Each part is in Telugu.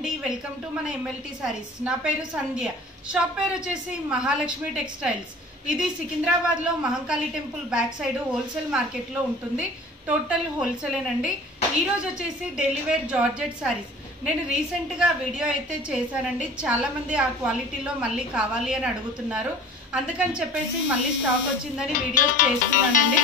అండి వెల్కమ్ టు మన ఎంఎల్టీ శారీస్ నా పేరు సంధ్య. షాప్ పేరు వచ్చేసి మహాలక్ష్మి టెక్స్టైల్స్. ఇది సికింద్రాబాద్లో Mahankali temple back side wholesale మార్కెట్లో ఉంటుంది. టోటల్ హోల్సేలేనండి. ఈ రోజు వచ్చేసి డెలివేర్ జార్జెట్ శారీస్ నేను రీసెంట్గా వీడియో అయితే చేశానండి. చాలా మంది ఆ క్వాలిటీలో మళ్ళీ కావాలి అని అడుగుతున్నారు. అందుకని చెప్పేసి మళ్ళీ స్టాక్ వచ్చిందని వీడియోస్ చేస్తున్నానండి.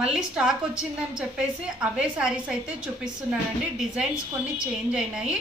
మళ్ళీ స్టాక్ వచ్చిందని చెప్పేసి అవే శారీస్ అయితే చూపిస్తున్నానండి. డిజైన్స్ కొన్ని చేంజ్ అయినాయి.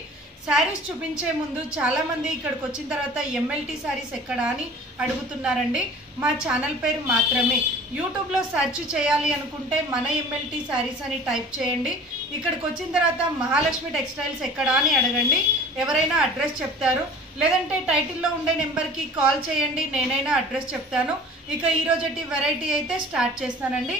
శారీస్ చూపించే ముందు చాలామంది ఇక్కడికి వచ్చిన తర్వాత ఎంఎల్టీ శారీస్ ఎక్కడ అని అడుగుతున్నారండి. మా ఛానల్ పేరు మాత్రమే. యూట్యూబ్లో సెర్చ్ చేయాలి అనుకుంటే మన ఎంఎల్టీ శారీస్ అని టైప్ చేయండి. ఇక్కడికి వచ్చిన తర్వాత మహాలక్ష్మి టెక్స్టైల్స్ ఎక్కడ అని అడగండి. ఎవరైనా అడ్రస్ చెప్తారు. లేదంటే టైటిల్లో ఉండే నెంబర్కి కాల్ చేయండి. నేనైనా అడ్రస్ చెప్తాను. ఇక ఈరోజటి వెరైటీ అయితే స్టార్ట్ చేస్తానండి.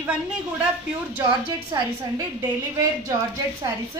ఇవన్నీ కూడా ప్యూర్ జార్జెట్ శారీస్ అండి. Daily wear georgette saris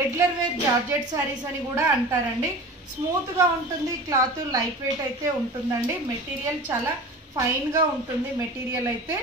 regular wear georgette saris అని కూడా అంటారండి. స్మూత్గా ఉంటుంది క్లాత్ లైట్ వెయిట్ అయితే ఉంటుందండి. మెటీరియల్ చాలా ఫైన్గా ఉంటుంది మెటీరియల్ అయితే.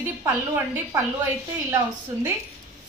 ఇది పళ్ళు అండి. పళ్ళు అయితే ఇలా వస్తుంది.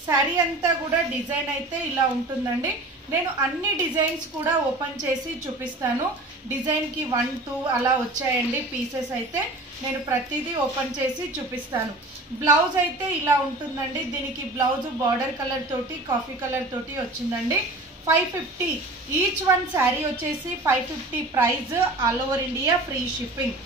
శారీ అంతా కూడా డిజైన్ అయితే ఇలా ఉంటుందండి. నేను అన్ని డిజైన్స్ కూడా ఓపెన్ చేసి చూపిస్తాను. డిజైన్కి వన్ టూ అలా వచ్చాయండి పీసెస్ అయితే. నేను ప్రతిదీ ఓపెన్ చేసి చూపిస్తాను. బ్లౌజ్ అయితే ఇలా ఉంటుందండి. దీనికి బ్లౌజ్ బార్డర్ కలర్ తోటి కాఫీ కలర్ తోటి వచ్చిందండి. Five fifty. Each one sari వచ్చేసి five fifty price all over India free shipping.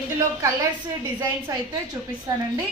ఇందులో కలర్స్ డిజైన్స్ అయితే చూపిస్తానండి.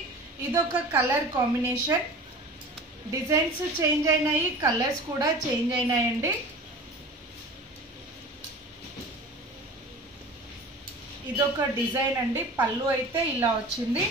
ఇదొక కలర్ కాంబినేషన్. డిజైన్స్ చేంజ్ అయినాయి కలర్స్ కూడా చేంజ్ అయినాయండి. ఇదొక డిజైన్ అండి. పళ్ళు అయితే ఇలా వచ్చింది.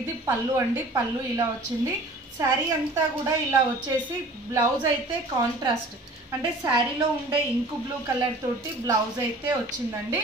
ఇది పళ్ళు అండి. పళ్ళు ఇలా వచ్చింది. శారీ అంతా కూడా ఇలా వచ్చేసి బ్లౌజ్ అయితే కాంట్రాస్ట్. అంటే శారీలో ఉండే ఇంకు బ్లూ కలర్ తోటి బ్లౌజ్ అయితే వచ్చిందండి.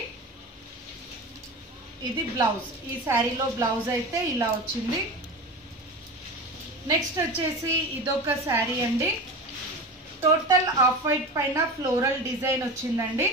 ఇది బ్లౌజ్. ఈ శారీలో బ్లౌజ్ అయితే ఇలా వచ్చింది. నెక్స్ట్ వచ్చేసి ఇదొక శారీ అండి. టోటల్ ఆఫ్ వైట్ పైన ఫ్లోరల్ డిజైన్ వచ్చిందండి.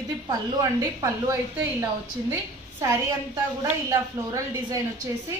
ఇది పళ్ళు అండి. పళ్ళు అయితే ఇలా వచ్చింది. శారీ అంతా కూడా ఇలా ఫ్లోరల్ డిజైన్ వచ్చేసి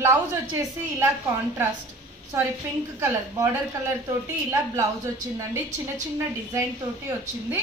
బ్లౌజ్ వచ్చేసి ఇలా contrast sari pink colour border colour తోటి ఇలా బ్లౌజ్ వచ్చిందండి. చిన్న చిన్న డిజైన్ తోటి వచ్చింది.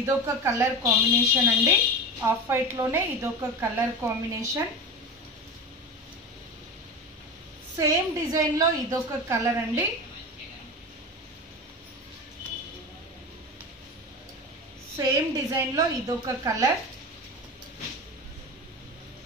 ఇదొక కలర్ కాంబినేషన్ అండి. ఆఫ్ వైట్లోనే ఇదొక కలర్ కాంబినేషన్. సేమ్ డిజైన్లో ఇదొక కలర్ అండి. సేమ్ డిజైన్లో ఇదొక కలర్.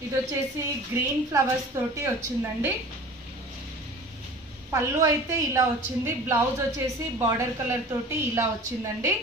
ఇది వచ్చేసి గ్రీన్ ఫ్లవర్స్ తోటి వచ్చిందండి. పళ్ళు అయితే ఇలా వచ్చింది. బ్లౌజ్ వచ్చేసి బార్డర్ కలర్ తోటి ఇలా వచ్చిందండి.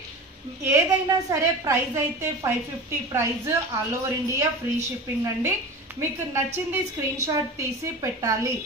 ఏదైనా సరే ప్రైస్ అయితే five fifty price all over India free shipping అండి. మీకు నచ్చింది స్క్రీన్ షాట్ తీసి పెట్టాలి.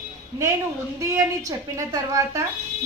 నేను ఉంది అని చెప్పిన తర్వాత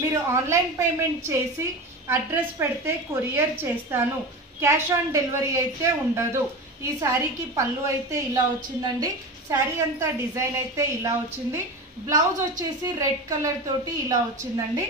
మీరు ఆన్లైన్ పేమెంట్ చేసి అడ్రస్ పెడితే కొరియర్ చేస్తాను. క్యాష్ ఆన్ డెలివరీ అయితే ఉండదు. ఈ శారీకి పళ్ళు అయితే ఇలా వచ్చిందండి. శారీ అంతా డిజైన్ అయితే ఇలా వచ్చింది. బ్లౌజ్ వచ్చేసి రెడ్ కలర్ తోటి ఇలా వచ్చిందండి.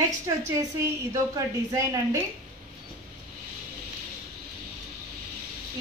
నెక్స్ట్ వచ్చేసి ఇదొక డిజైన్ అండి.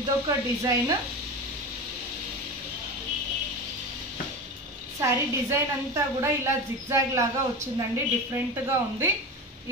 ఇదొక డిజైన్. శారీ డిజైన్ అంతా కూడా ఇలా జిగ్జాగ్ లాగా వచ్చిందండి డిఫరెంట్గా ఉంది.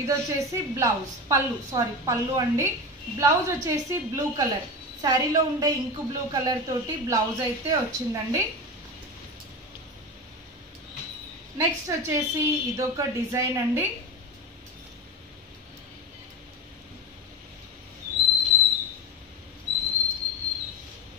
ఇది వచ్చేసి బ్లౌజ్ పళ్ళు సారీ పళ్ళు అండి. బ్లౌజ్ వచ్చేసి బ్లూ కలర్. శారీలో ఉండే ఇంకు బ్లూ కలర్ తోటి బ్లౌజ్ అయితే వచ్చిందండి. నెక్స్ట్ వచ్చేసి ఇదొక డిజైన్ అండి.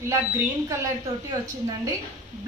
ఇలా గ్రీన్ కలర్ తోటి వచ్చిందండి.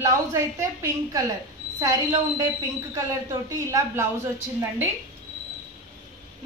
బ్లౌజ్ అయితే పింక్ కలర్. శారీలో ఉండే పింక్ కలర్ తోటి ఇలా బ్లౌజ్ వచ్చిందండి.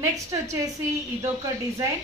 నెక్స్ట్ వచ్చేసి ఇదొక డిజైన్.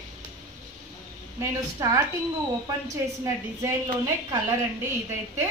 నేను స్టార్టింగ్ ఓపెన్ చేసిన డిజైన్లోనే కలర్ అండి ఇదైతే.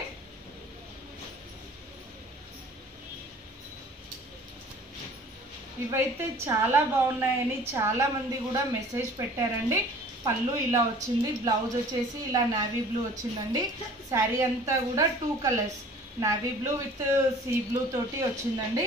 ఇవైతే చాలా బాగున్నాయని చాలా మంది కూడా మెసేజ్ పెట్టారండి. పళ్ళు ఇలా వచ్చింది బ్లౌజ్ వచ్చేసి ఇలా నావీ బ్లూ వచ్చిందండి. శారీ అంతా కూడా two colours navy blue with sea blue తోటి వచ్చిందండి.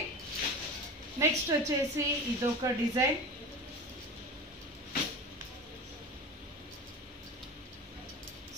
నెక్స్ట్ వచ్చేసి ఇదొక డిజైన్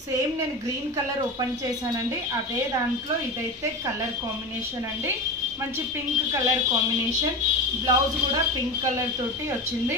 సేమ్ నేను గ్రీన్ కలర్ ఓపెన్ చేశానండి. అదే దాంట్లో ఇదైతే కలర్ కాంబినేషన్ అండి. మంచి పింక్ కలర్ కాంబినేషన్ బ్లౌజ్ కూడా పింక్ కలర్ తోటి వచ్చింది.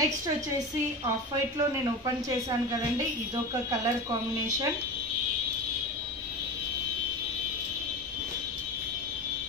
నెక్స్ట్ వచ్చేసి ఆఫ్ వైట్లో నేను ఓపెన్ చేశాను కదండి ఇదొక కలర్ కాంబినేషన్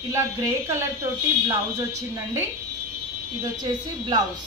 ఇలా గ్రే కలర్ తోటి బ్లౌజ్ వచ్చిందండి. ఇది వచ్చేసి బ్లౌజ్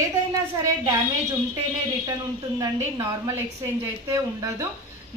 ఏదైనా సరే డ్యామేజ్ ఉంటేనే రిటర్న్ ఉంటుందండి. నార్మల్ ఎక్స్చేంజ్ అయితే ఉండదు.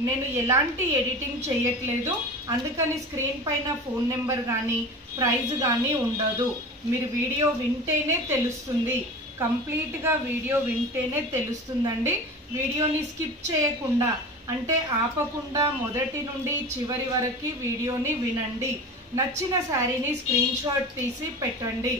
నేను ఎలాంటి ఎడిటింగ్ చేయట్లేదు. అందుకని స్క్రీన్ పైన ఫోన్ నెంబర్ కానీ ప్రైజ్ కానీ ఉండదు. మీరు వీడియో వింటేనే తెలుస్తుంది. కంప్లీట్గా వీడియో వింటేనే తెలుస్తుందండి. వీడియోని స్కిప్ చేయకుండా అంటే ఆపకుండా మొదటి నుండి చివరి వరకు వీడియోని వినండి. నచ్చిన శారీని స్క్రీన్ షాట్ తీసి పెట్టండి.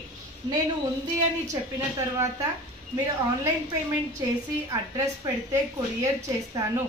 నేను ఉంది అని చెప్పిన తర్వాత మీరు ఆన్లైన్ పేమెంట్ చేసి అడ్రస్ పెడితే కొరియర్ చేస్తాను.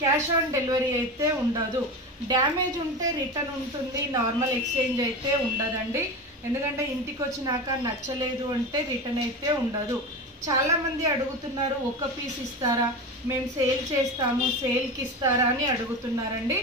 క్యాష్ ఆన్ డెలివరీ అయితే ఉండదు. డ్యామేజ్ ఉంటే రిటర్న్ ఉంటుంది నార్మల్ ఎక్స్చేంజ్ అయితే ఉండదండి. ఎందుకంటే ఇంటికి వచ్చినాక నచ్చలేదు అంటే రిటర్న్ అయితే ఉండదు. చాలామంది అడుగుతున్నారు ఒక పీస్ ఇస్తారా? మేము సేల్ చేస్తాము సేల్కి ఇస్తారా? అని అడుగుతున్నారండి.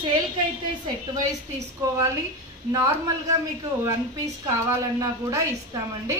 సేల్కి అయితే సెట్ వైజ్ తీసుకోవాలి. నార్మల్గా మీకు వన్ పీస్ కావాలన్నా కూడా ఇస్తామండి.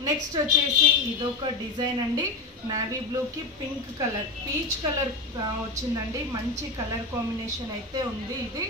నెక్స్ట్ వచ్చేసి ఇదొక డిజైన్ అండి. నావీ బ్లూకి పింక్ కలర్ పీచ్ కలర్ వచ్చిందండి. మంచి కలర్ కాంబినేషన్ అయితే ఉంది ఇది.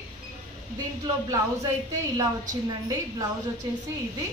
దీంట్లో బ్లౌజ్ అయితే ఇలా వచ్చిందండి. బ్లౌజ్ వచ్చేసి ఇది.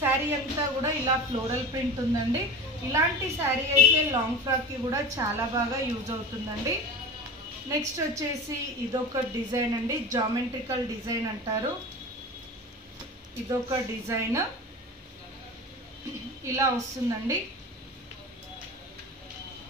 శారీ అంతా కూడా ఇలా ఫ్లోరల్ ప్రింట్ ఉందండి. ఇలాంటి శారీ అయితే లాంగ్ ఫ్రాక్కి కూడా చాలా బాగా యూజ్ అవుతుందండి. నెక్స్ట్ వచ్చేసి ఇదొక డిజైన్ అండి. జామెట్రికల్ డిజైన్ అంటారు. ఇదొక డిజైన్. ఇలా వస్తుందండి.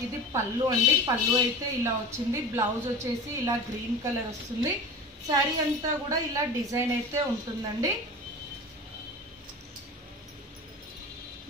ఇది పళ్ళు అండి. పళ్ళు అయితే ఇలా వచ్చింది. బ్లౌజ్ వచ్చేసి ఇలా గ్రీన్ కలర్ వస్తుంది. శారీ అంతా కూడా ఇలా డిజైన్ అయితే ఉంటుందండి.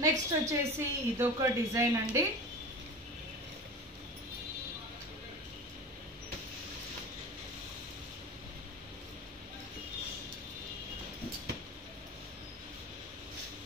నెక్స్ట్ వచ్చేసి ఇదొక డిజైన్ అండి.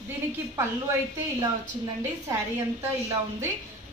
దీనికి పళ్ళు అయితే ఇలా వచ్చిందండి శారీ అంతా ఇలా ఉంది.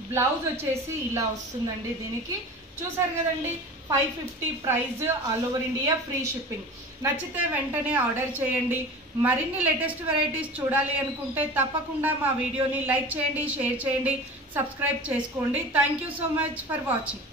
బ్లౌజ్ వచ్చేసి ఇలా వస్తుందండి దీనికి. చూసారు కదండి five fifty price all over India free shipping. నచ్చితే వెంటనే ఆర్డర్ చేయండి. మరిన్ని లేటెస్ట్ వెరైటీస్ చూడాలి అనుకుంటే తప్పకుండా మా వీడియోని లైక్ చేయండి షేర్ చేయండి సబ్స్క్రైబ్ చేసుకోండి. Thank you so much for watching